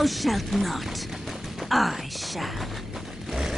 Thou shalt not. I shall.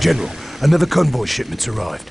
General, another convoy shipment's arrived.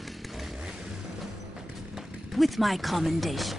With my commendation.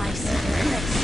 I see grace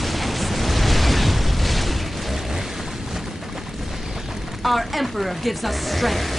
Our Emperor gives us strength.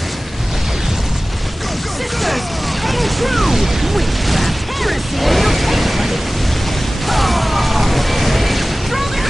Sisters, true! Witchcraft, heresy, and! Throw the!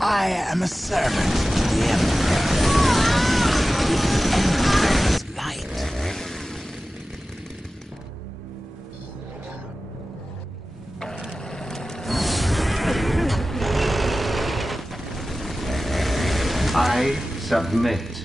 I am a servant I submit.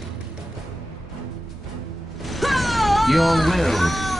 Your will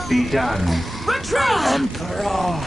be done. Retreat! Emperor!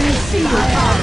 You see our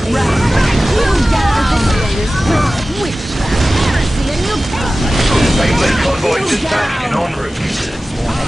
wrath! You gather this with witchcraft, heresy, and mutation! Baneblade convoy dispatched and en route.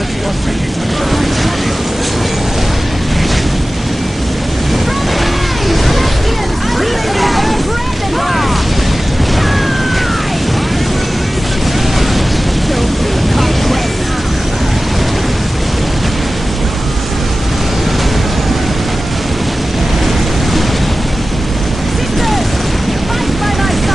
Entering alert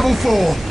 level 4.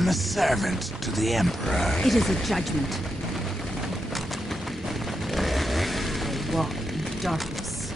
I am a servant to the Emperor. It is a judgment. They walk in darkness.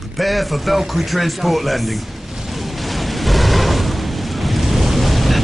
Prepare for Valkyrie transport landing.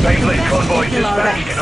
Baneblade convoy dispatched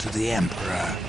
to the Emperor.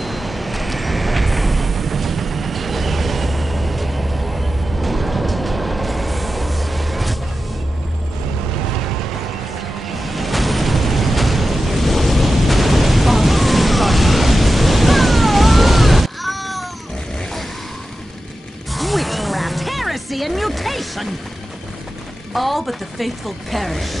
Faithful perish.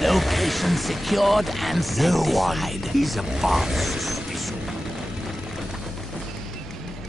Location secured and No sanctified. one is above suspicion.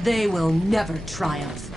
They will never triumph.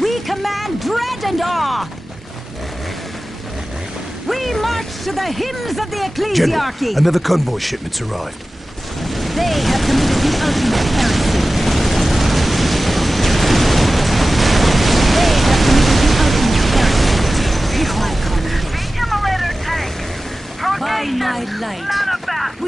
We command dread and awe! We march to the hymns of the Ecclesiarchy! General, another convoy shipment's arrived. They have committed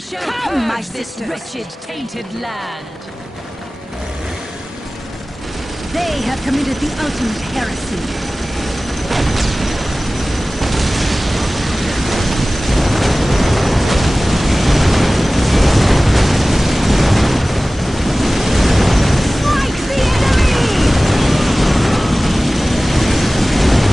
Shall my this wretched, tainted land. They have committed the ultimate heresy.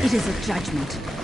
It is a judgment.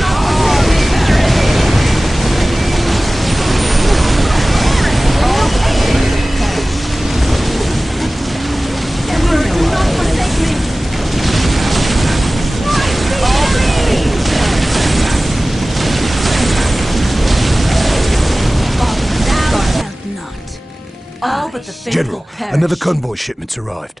Another convoy shipment's arrived.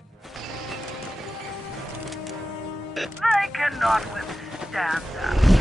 They cannot withstand us.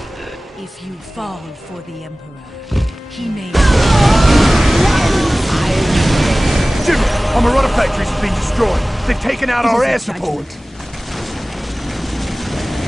If you fall for the Emperor, he may... General, our Marauder factories have been destroyed. They've taken out It our air support. judgment.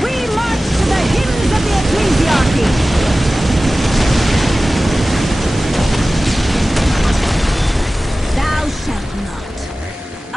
We march to the hymns of the ecclesiarchy!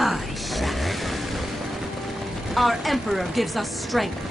I shall. Our Emperor gives us strength.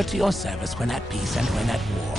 Ever to your service when at peace and when at war.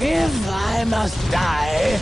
If I must die,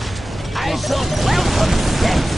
I shall welcome death.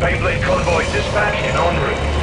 Baneblade convoy dispatched and en route.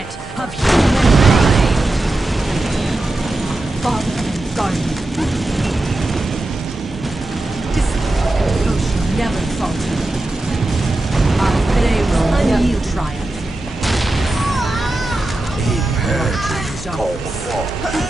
Debt of humankind! Father and guardian. never falter. Our they will triumph.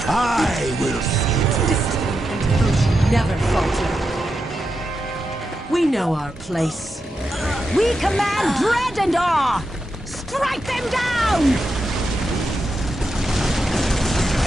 I will see to Discipline and devotion never falter. We know our place. We command dread and awe! Strike them down!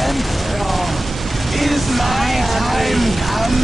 Emperor, is my time come?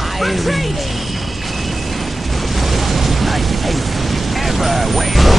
I Retreat! my faith ever waver.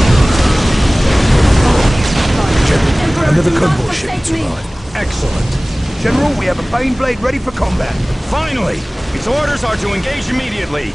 Emperor, Another do not convoy forsake shipment's me! arrived. Excellent. General, we have a Baneblade ready for combat. Finally! Its orders are to engage immediately.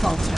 Falter.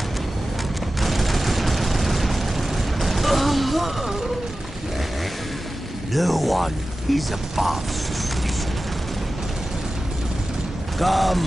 No one is above suspicion. Come,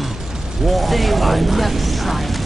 walk They will never triumph.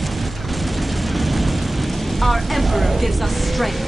Our Emperor gives us strength.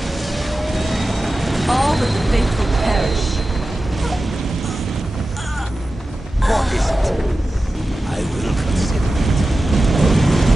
All but the faithful perish. What is it? I will consider it.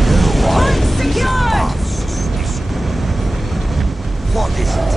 No one Point secured! What is it?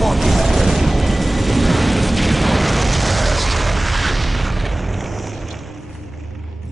What is it?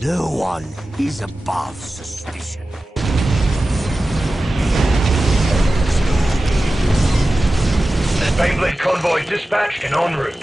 No one is above suspicion. Baneblade convoy dispatched and en route.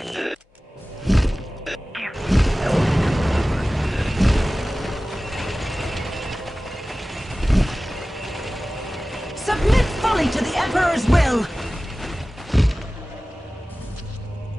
Submit fully to the Emperor's will!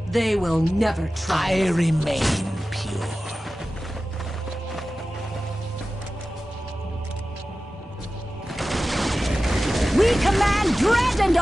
They will never try. I remain pure. We command dread and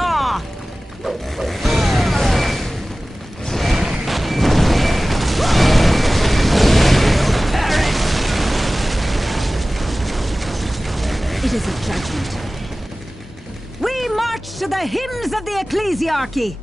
hymns of the ecclesiarchy!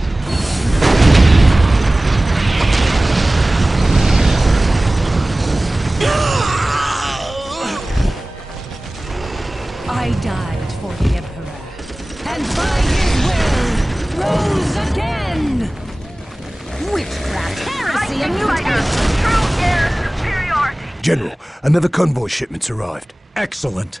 Another convoy shipment's arrived. Excellent.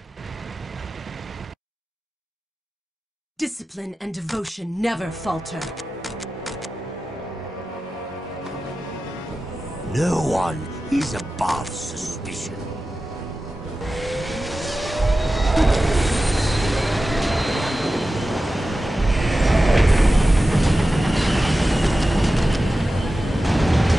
Discipline and devotion never falter. No one is above suspicion.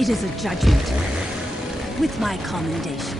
It is a judgment with my commendation.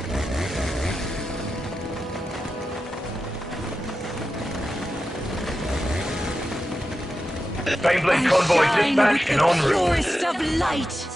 Baneblade convoy Shine dispatched with and en route. purest of light.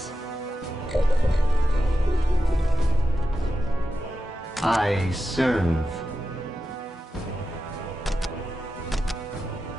I serve.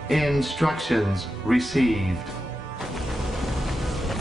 Instructions received.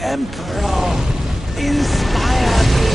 Emperor, Inspire me.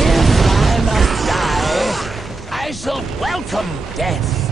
If I must die, I shall welcome death.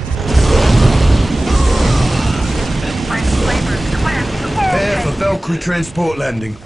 Prepare for. Valkyrie transport landing.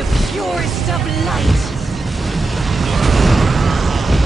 The purest of light!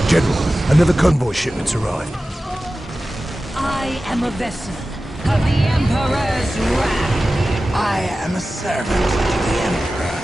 General, another convoy shipment's arrived. I am a vessel of the Emperor's wrath! I am a servant to the Emperor.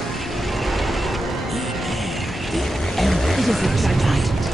It is a judgment.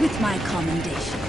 With my commendation.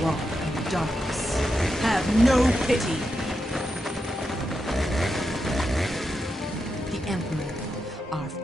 Walk in the darkness. Have no pity.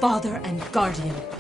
Father and guardian.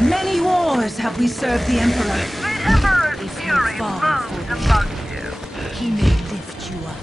Many wars have we served the Emperor. The Emperor's If you fury fall moves among you. He may lift you up.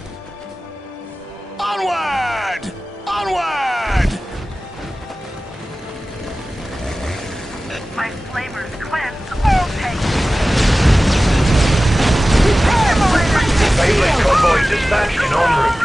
Onward! Onward! My flavors cleanse all taste. Baneblade convoy dispatched and en route.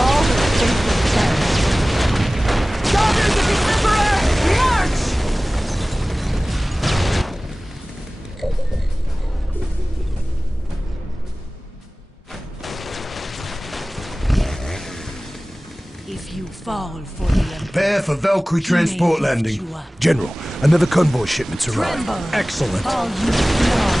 Fall for the Emperor, Prepare for Valkyrie transport landing. General, another convoy shipment's arrived. Tremble. Excellent. all you flawed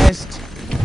Tempest,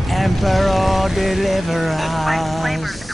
Emperor, deliver us.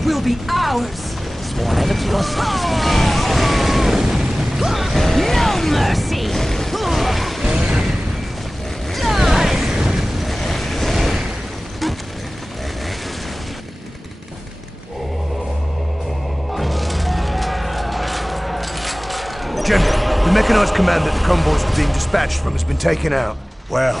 Taken out. Well,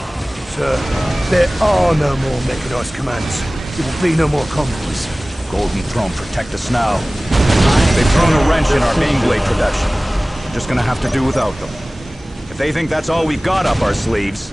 sir, there are no more mechanized commands. There will be no more convoys. Golden Throne, protect us now. They've thrown a wrench in our Baneblade production. We're just gonna have to do without them. If they think that's all we've got up our sleeves...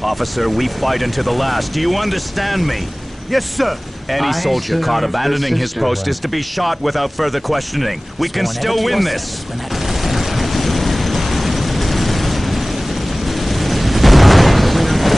Officer, we fight until the last. Do you understand me? Yes, sir. Any I soldier caught abandoning his post one. is to be shot without further questioning. We can still win your this. service when at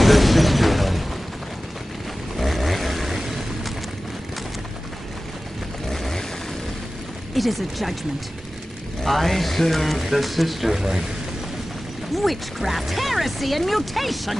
The Sisterhood. It is a judgment. I serve the Sisterhood. Witchcraft, heresy, and mutation!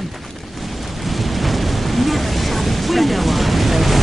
Never shall we We tread know our place.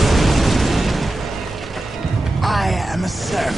I am a servant.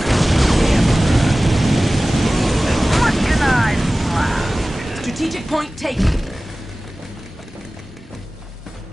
What can I Strategic point taken.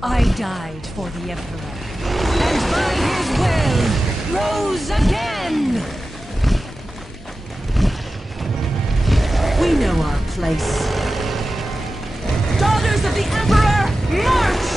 I died for the Emperor. And by his will, rose again! Place. Daughters of the Emperor, march!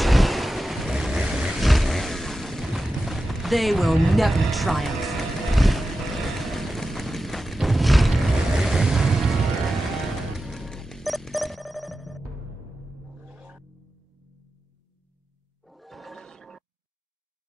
They will never triumph.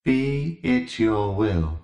Be it your will.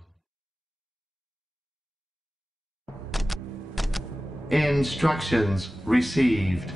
Instructions received.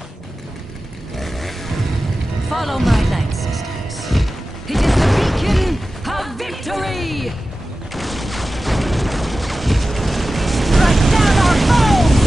Follow my light, sisters. It is the beacon of victory! Strike down our foes!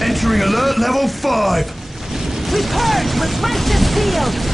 Entering alert level 5. We purge with righteous zeal!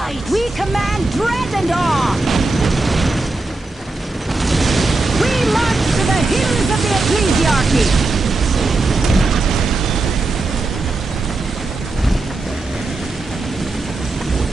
Light! We command dread and awe! We march to the hymns of the ecclesiarchy!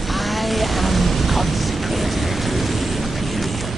I am consecrated to the Imperium.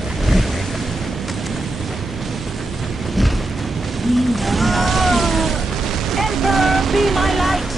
Emperor, be my light!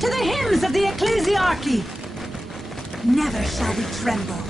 To the hymns of the ecclesiarchy! Never shall we tremble.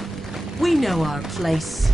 We know our place.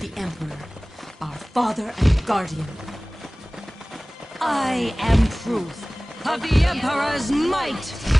The Emperor our father and guardian. I am proof of the Emperor's might!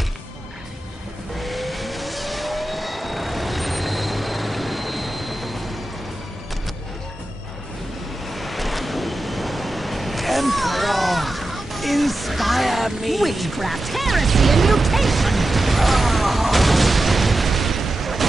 Inspire me. Witchcraft, heresy, and mutation! Oh.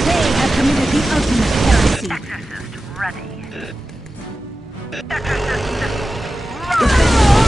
They have committed the ultimate heresy! Exorcist ready.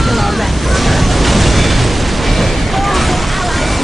Fill our ranks.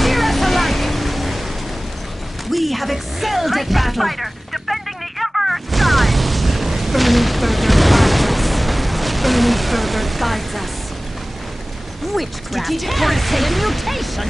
Fear us alike! We have excelled at battle. fighter, defending the Emperor's side. Burning further guides us. Burning fervor guides us. Witchcraft, Strategic heresy, and mutation!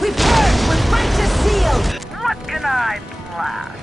We purge with righteous zeal. What can I blast?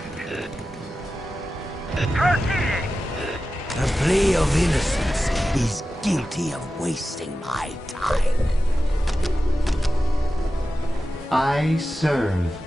Proceeding. A plea of innocence is guilty of wasting my time. I serve.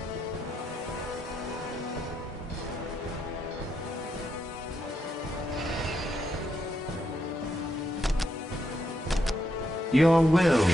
Your will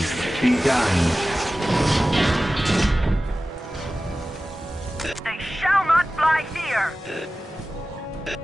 be done. They shall not fly here.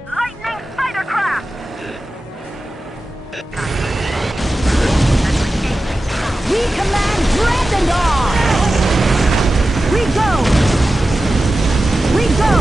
Lightning fighter craft. We command dread and awe! We go! We go!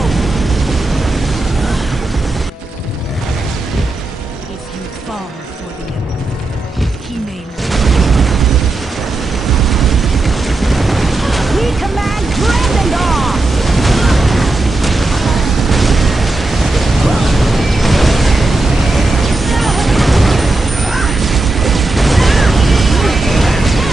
If you fall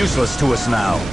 useless to us now.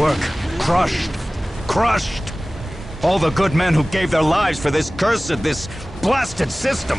Work, crushed, crushed. All the good men who gave their lives for this cursed, this blasted system.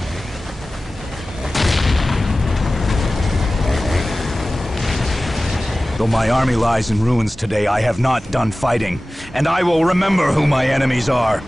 Though my army lies in ruins today, I have not done fighting, and I will remember who my enemies are.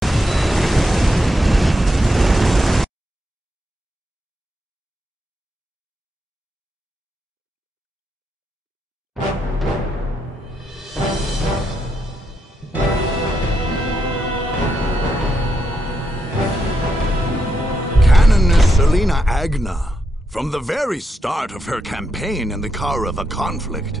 Agna, from the very start of her campaign in the Kaurava conflict,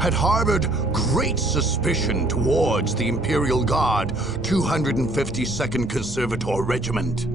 had harbored great suspicion towards the Imperial Guard 252nd Conservator Regiment.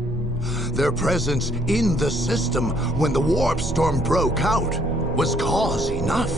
Their presence in the system when the warp storm broke out was cause enough.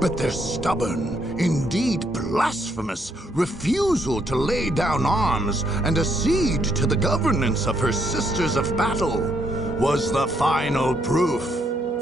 But their stubborn, indeed blasphemous, refusal to lay down arms and accede to the governance of her Sisters of Battle was the final proof.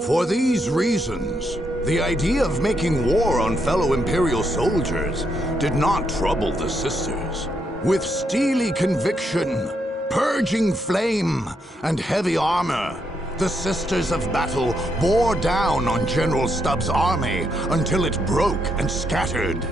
For these reasons, the idea of making war on fellow Imperial soldiers did not trouble the Sisters. With steely conviction, purging flame, and heavy armor, the Sisters of Battle bore down on General Stubbs' army until it broke and scattered.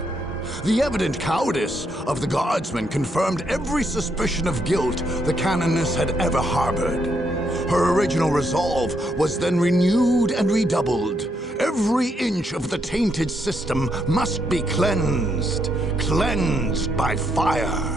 The evident cowardice of the Guardsmen confirmed every suspicion of guilt the Canoness had ever harbored. Her original resolve was then renewed and redoubled. Every inch of the tainted system must be cleansed, cleansed by fire.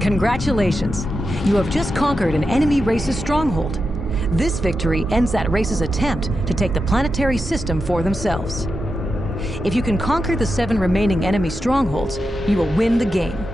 Congratulations! You have just conquered an enemy race's stronghold. This victory ends that race's attempt to take the planetary system for themselves. If you can conquer the seven remaining enemy strongholds, you will win the game.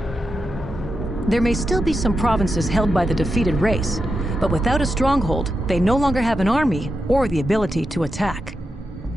There may still be some provinces held by the defeated race, but without a stronghold, they no longer have an army or the ability to attack.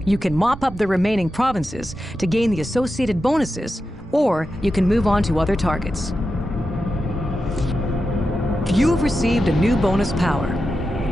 You can mop up the remaining provinces to gain the associated bonuses, or you can move on to other targets. You have received a new bonus power.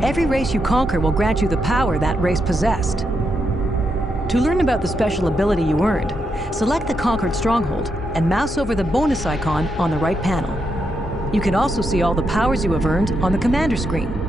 Every race you conquer will grant you the power that race possessed. To learn about the special ability you earned, select the conquered stronghold and mouse over the bonus icon on the right panel. You can also see all the powers you have earned on the commander screen.